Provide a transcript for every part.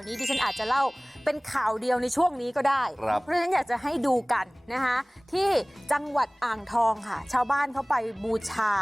วันนี้ดิฉันอาจจะเล่าเป็นข่าวเดียวในช่วงนี้ก็ได้ครับเพราะฉะนั้นอยากจะให้ดูกันนะคะที่จังหวัดอ่างทองค่ะ ชาวบ้านเขาไปบูชา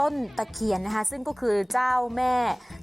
ต้นตะเคียนนะคะ ซึ่งก็คือเจ้าแม่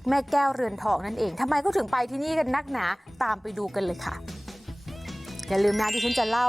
แม่แก้วเรือนทองนั่นเองทำไมก็ถึงไปที่นี่กันนักหนาตามไปดูกันเลยค่ะอย่าลืมนะที่ฉันจะเล่า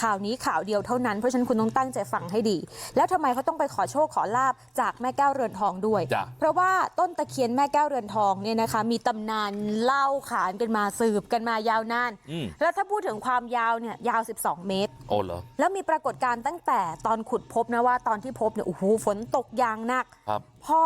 ข่าวนี้ข่าวเดียวเท่านั้นเพราะฉะนั้นคุณต้องตั้งใจฟังให้ดี แล้วทำไมเขาต้องไปขอโชคขอลาบจากแม่แก้วเรือนทองด้วยจ้ะเพราะว่าต้นตะเคียนแม่แก้วเรือนทองเนี่ยนะคะ มีตำนานเล่าขานกันมาสืบกันมายาวนานอืมแล้วถ้าพูดถึงความยาวเนี่ยยาว 12 เมตรโอ้เหรอแล้วมีปรากฏการณ์ตั้งแต่ตอนขุดพบนะว่าตอนที่พบเนี่ยโอ้โหฝนตกอย่างหนักครับพอ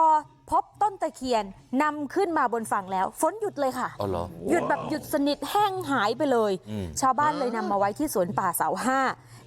พบต้นตะเคียนนำขึ้นมาบนฝั่งแล้วฝนหยุดเลยค่ะอ๋อเหรอหยุดแบบหยุดสนิทแห้งหายไปเลยอืมชาวบ้านเลยนำมาไว้ที่สวนป่าเสาห้า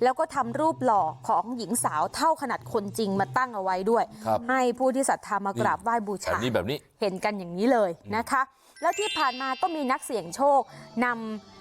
แล้วก็ทำรูปหล่อของหญิงสาวเท่าขนาดคนจริงมาตั้งเอาไว้ด้วยครับให้ผู้ที่ศรัทธามากราบไหว้บูแบบชานี้แบบนี้เห็นกันอย่างนี้เลยนะคะ แล้วที่ผ่านมาก็มีนักเสี่ยงโชคนำ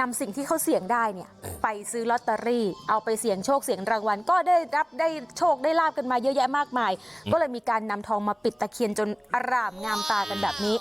นำสิ่งที่เขาเสี่ยงได้เนี่ยเออไปซื้อลอตเตอรี่เอาไปเสี่ยงโชคเสี่ยงรางวัล ก็ได้รับได้โชคได้ลาบกันมาเยอะแยะมากมาย ก็เลยมีการนำทองมาปิดตะเคียนจนอร่ามงามตากันแบบนี้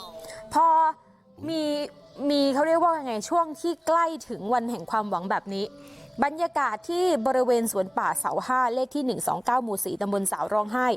พอมีมีเขาเรียกว่าไงช่วงที่ใกล้ถึงวันแห่งความหวังแบบนี้ บรรยากาศที่บริเวณสวนป่าเสาห้าเลขที่ 129 หมู่ 4ตำบลสาวร้องไห้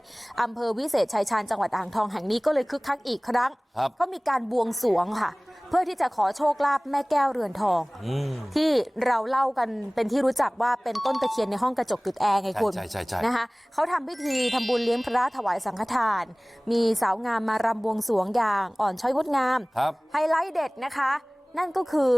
อำเภอวิเศษชัยชาญจังหวัดอ่างทองแห่งนี้ก็เลยคึกคักอีกครั้งครับก็มีการบวงสรวงค่ะ เพื่อที่จะขอโชคลาภแม่แก้วเรือนทองอืมที่เราเล่ากันเป็นที่รู้จักว่าเป็นต้นตะเคียนในห้องกระจกติดแอร์ไงใช่คุณใช่ใช่ใช่นะคะเขาทำพิธีทำบุญเลี้ยงพระถวายสังฆทาน มีสาวงามมารำบวงสรวงอย่างอ่อนช้อยงดงามครับไฮไลท์เด็ดนะคะ นั่นก็คือ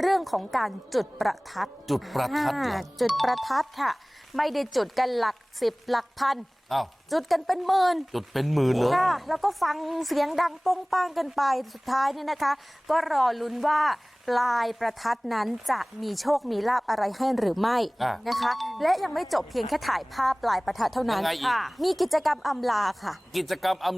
เรื่องของการจุดประทัดจุดประทัดเหรออ่าจุดประทัดค่ะ ไม่ได้จุดกันหลักสิบหลักพันอ้าวจุดกันเป็นหมื่นจุดเป็นหมื่นเลยค่ะแล้วก็ฟังเสียงดังโป้งป้างกันไปสุดท้ายเนี่ยนะคะ ก็รอลุ้นว่า ปลายประทัดนั้นจะมีโชคมีลาบอะไรให้หรือไม่อะนะคะ และยังไม่จบเพียงแค่ถ่ายภาพปลายประทัดเท่านั้นยังไงอีกค่ะมีกิจกรรมอำลาค่ะ กิจกรรมอ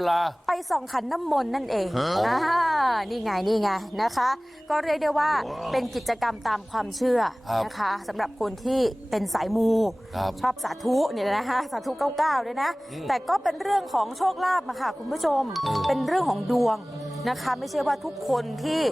ำลาไปส่องขันน้ำมนต์นั่นเองอ่านี่ไงนี่ไงนะคะ ก็เรียกได้ว่าเป็นกิจกรรมตามความเชื่อครับนะคะสำหรับคนที่เป็นสายมูครับชอบสาธุเนี่ยนะคะสาธุเก้าด้วยนะอืมแต่ก็เป็นเรื่องของโชคลาภอะค่ะคุณผู้ชมเออเป็นเรื่องของดวงนะคะ ไม่ใช่ว่าทุกคนที่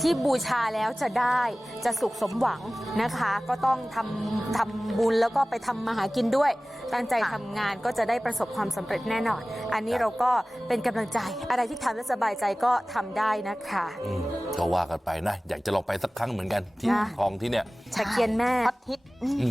ที่บูชาแล้วจะได้จะสุขสมหวังนะคะ ก็ต้องทำทำบุญแล้วก็ไปทำมาหากินด้วย ตั้งใจทำงานก็จะได้ประสบความสำเร็จแน่นอน อันนี้เราก็เป็นกำลังใจ อะไรที่ทำแล้วสบายใจก็ทำได้นะคะอืมก็ว่ากันไปนะ อยากจะลองไปสักครั้งเหมือนกันที่นะทองที่เนี่ยตะเคียนแม่ฮอตฮิต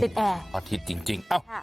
ติดแอร์ อาทิตย์จริง ๆ เอ้า ค่ะ